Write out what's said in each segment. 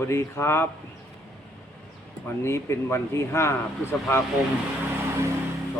วัสดีครับ วันนี้เป็นวันที่ 5 พฤษภาคม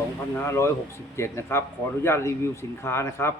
2567 นะครับ ขออนุญาตรีวิวสินค้านะครับ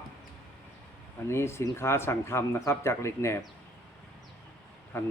อันนี้สินค้าสั่งทำนะครับ จากเหล็กแหนบท่าน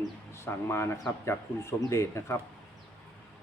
สั่งมานะครับจากคุณสมเด็จนะครับ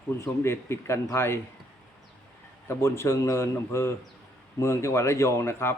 คุณสมเด็จปิดกันภัยตำบลเชิงเนินอำเภอเมืองจังหวัดระยองนะครับ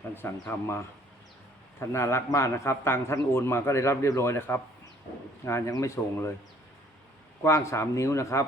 ท่านสั่งทำมา ท่านน่ารักมากนะครับ ตังท่านโอนมาก็ได้รับเรียบร้อยนะครับ งานยังไม่ส่งเลย กว้างสามนิ้วนะครับ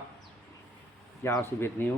ยาวสิบเอ็ดนิ้ว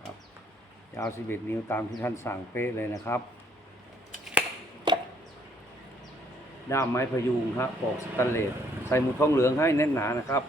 ครับยาวสิบเอ็ดนิ้วตามที่ท่านสั่งเป๊ะเลยนะครับ ด้ามไม้พยุงครับปอกสแตนเลสใส่หมูทองเหลืองให้แน่นหนานะครับ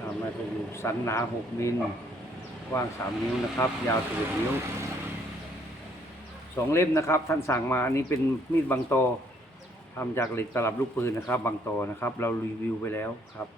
ด้ามไม้พยุง สันหนาหกมิลกว้างสามนิ้วนะครับ ยาวสิบนิ้วสองเล่มนะครับ ท่านสั่งมาอันนี้เป็นมีดบางโตทำจากเหล็กตลับลูกปืนนะครับ บางโตนะครับ เรารีวิวไปแล้วครับ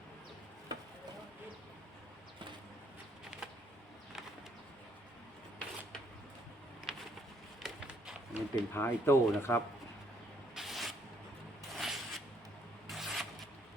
อันนี้เป็นพาอิโต้นะครับ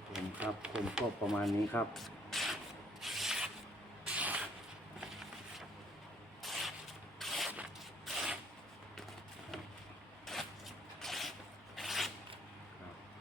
ผมครับผมก็ประมาณนี้ครับ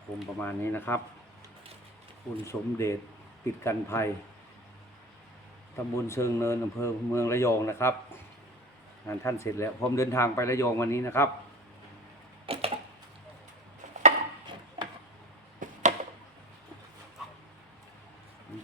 ผมประมาณนี้นะครับ คุณสมเด็จปิดกันภัยตำบลเชิงเนินอำเภอเมืองระยองนะครับงานท่านเสร็จแล้วผมเดินทางไประยองวันนี้นะครับ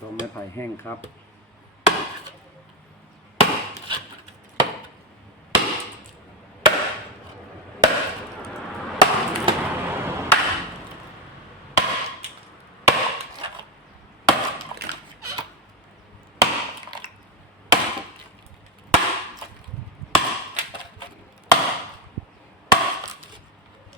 ต้มไม้ไผ่แห้งครับ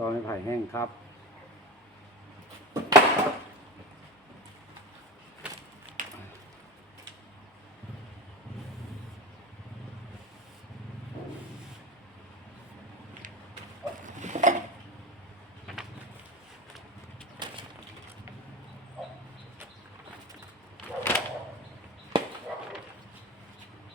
ต้มไม้ไผ่แห้งครับ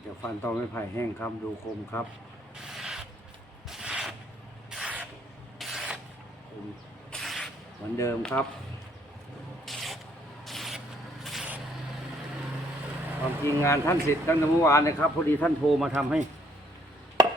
เดี๋ยวฟันต้นไม้ไผ่แห้งครับ ดูคมครับคม เหมือนเดิมครับ ความจริงงานท่านเสร็จตั้งแต่เมื่อวานนะครับ พอดีท่านโทรมาทำให้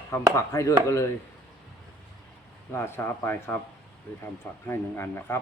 ทำฝักให้ด้วยก็เลยล่าช้าไปครับเลยทำฝักให้หนึ่งอันนะครับ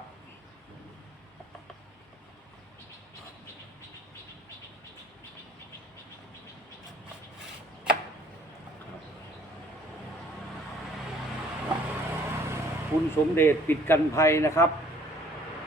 คุณสมเด็จปิดกันภัยนะครับ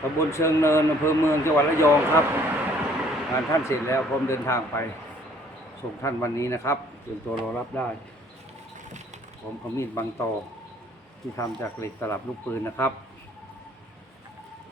ตำบลเชิงเนินอำเภอเมืองจังหวัดระยองครับงานท่านเสร็จแล้วผมเดินทางไป ส่งท่านวันนี้นะครับเตรียมตัวรอรับได้ ผมขมีดบางตอที่ทำจากเหล็กตลับลูกปืนนะครับ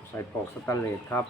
ใส่ปลอกสแตนเลสครับ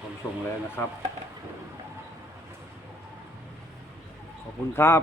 ผมส่งแล้วนะครับ ขอบคุณครับ